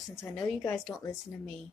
since I know you guys don't listen to me,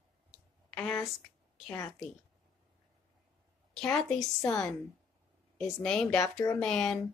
ask Cathy. Cathy's son is named after a man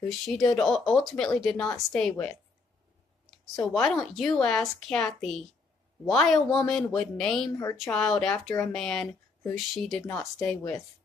who she did ultimately did not stay with. So why don't you ask Cathy why a woman would name her child after a man who she did not stay with?